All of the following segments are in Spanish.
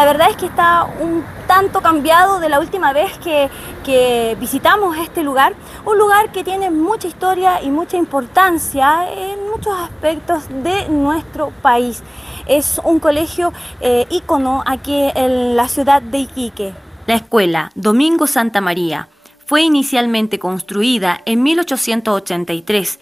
La verdad es que está un tanto cambiado de la última vez que, visitamos este lugar, un lugar que tiene mucha historia y mucha importancia en muchos aspectos de nuestro país. Es un colegio eh, ícono aquí en la ciudad de Iquique. La escuela Domingo Santa María fue inicialmente construida en 1883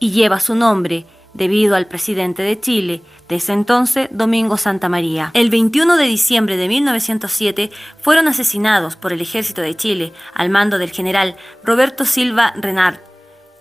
y lleva su nombre debido al presidente de Chile, de ese entonces, Domingo Santa María. El 21 de diciembre de 1907 fueron asesinados por el ejército de Chile al mando del general Roberto Silva Renard,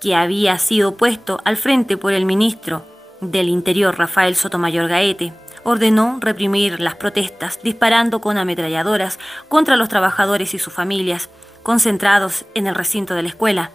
que había sido puesto al frente por el ministro del Interior Rafael Sotomayor Gaete. Ordenó reprimir las protestas disparando con ametralladoras contra los trabajadores y sus familias, concentrados en el recinto de la escuela.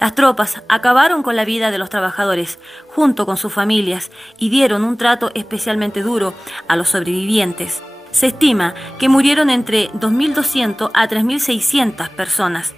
Las tropas acabaron con la vida de los trabajadores junto con sus familias y dieron un trato especialmente duro a los sobrevivientes. Se estima que murieron entre 2.200 a 3.600 personas.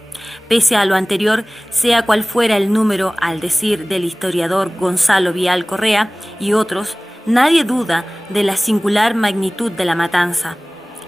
Pese a lo anterior, sea cual fuera el número al decir del historiador Gonzalo Vial Correa y otros, nadie duda de la singular magnitud de la matanza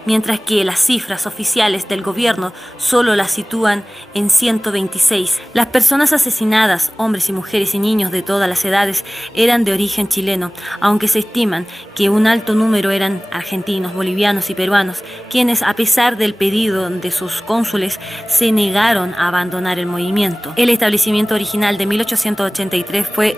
mientras que las cifras oficiales del gobierno solo las sitúan en 126. Las personas asesinadas, hombres y mujeres y niños de todas las edades, eran de origen chileno, aunque se estiman que un alto número eran argentinos, bolivianos y peruanos, quienes a pesar del pedido de sus cónsules se negaron a abandonar el movimiento. El establecimiento original de 1883 fue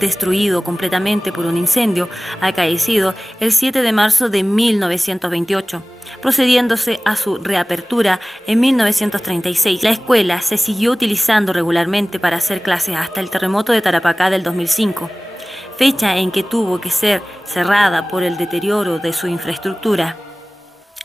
destruido completamente por un incendio acaecido el 7 de marzo de 1928 procediéndose a su reapertura en 1936. La escuela se siguió utilizando regularmente para hacer clases hasta el terremoto de Tarapacá del 2005, fecha en que tuvo que ser cerrada por el deterioro de su infraestructura.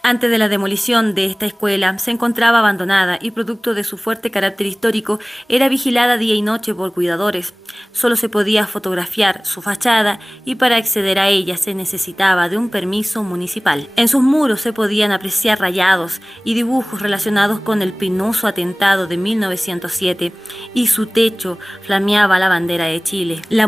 Antes de la demolición de esta escuela, se encontraba abandonada y producto de su fuerte carácter histórico, era vigilada día y noche por cuidadores. Solo se podía fotografiar su fachada y para acceder a ella se necesitaba de un permiso municipal. En sus muros se podían apreciar rayados y dibujos relacionados con el penoso atentado de 1907 y su techo flameaba la bandera de Chile. La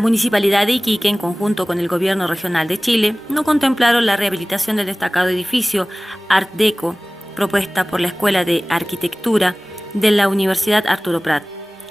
municipalidad de Iquique, en conjunto con el gobierno regional de Chile, no contemplaron la rehabilitación del destacado edificio Art Deco, propuesta por la Escuela de Arquitectura de la Universidad Arturo Prat,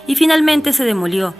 y finalmente se demolió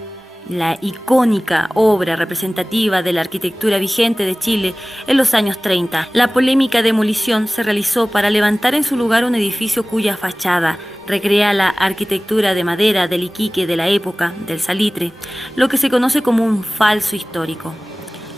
la icónica obra representativa de la arquitectura vigente de Chile en los años 30. La polémica demolición se realizó para levantar en su lugar un edificio cuya fachada recrea la arquitectura de madera del Iquique de la época del Salitre, lo que se conoce como un falso histórico.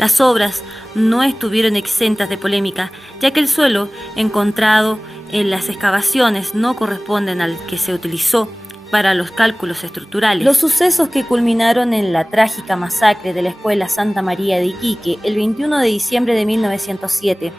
Las obras no estuvieron exentas de polémica, ya que el suelo encontrado en las excavaciones no corresponden al que se utilizó para los cálculos estructurales. Los sucesos que culminaron en la trágica masacre de la Escuela Santa María de Iquique el 21 de diciembre de 1907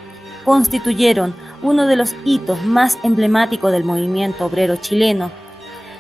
constituyeron uno de los hitos más emblemáticos del movimiento obrero chileno.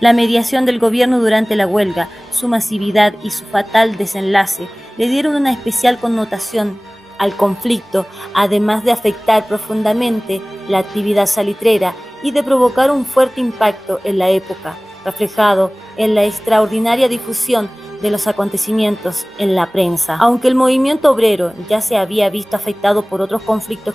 La mediación del gobierno durante la huelga, su masividad y su fatal desenlace le dieron una especial connotación al conflicto, además de afectar profundamente la actividad salitrera y de provocar un fuerte impacto en la época, reflejado en la extraordinaria difusión de los acontecimientos en la prensa. Aunque el movimiento obrero ya se había visto afectado por otros conflictos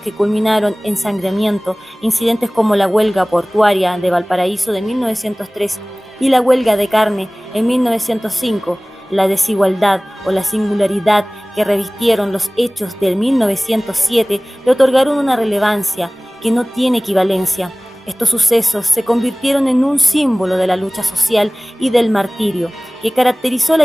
que culminaron en sangramiento, incidentes como la huelga portuaria de Valparaíso de 1903 y la huelga de carne en 1905, la desigualdad o la singularidad que revistieron los hechos del 1907 le otorgaron una relevancia que no tiene equivalencia. Estos sucesos se convirtieron en un símbolo de la lucha social y del martirio que caracterizó la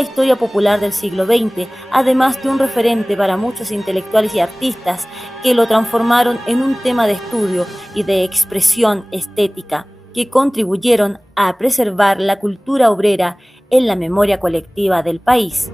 historia popular del siglo XX, además de un referente para muchos intelectuales y artistas que lo transformaron en un tema de estudio y de expresión estética que contribuyeron a preservar la cultura obrera en la memoria colectiva del país.